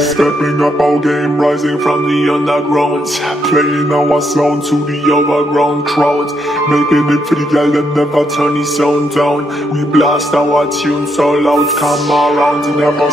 Stepping up our game, rising from the underground. Playing our sound to the overground crowd. Making it for the girl that never turn the sound down. We blast our tune so loud, come around and never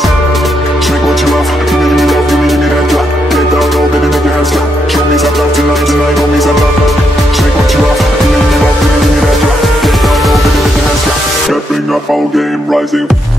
Drink what you have, give me, me love, give me, me that clap. Get down low, baby, make your hands clap. Show me some love tonight, tonight, show me some love Drink what you have, give me, me love, give me, me that clap. Get down low, baby, make your hands clap. Stepping up our game, rising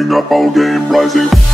Stepping up our game, rising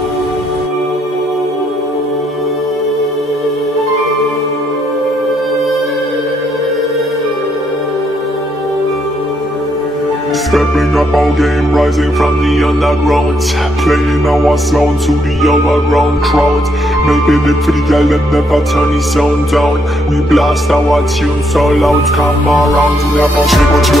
Stepping up our game, rising from the underground. Playing our sound to the overground crowd. Making it for the girl that never turn the sound down. We blast our tunes so loud, come around never what you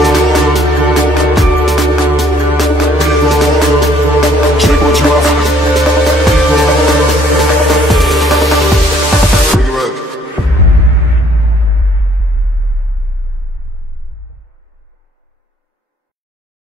have,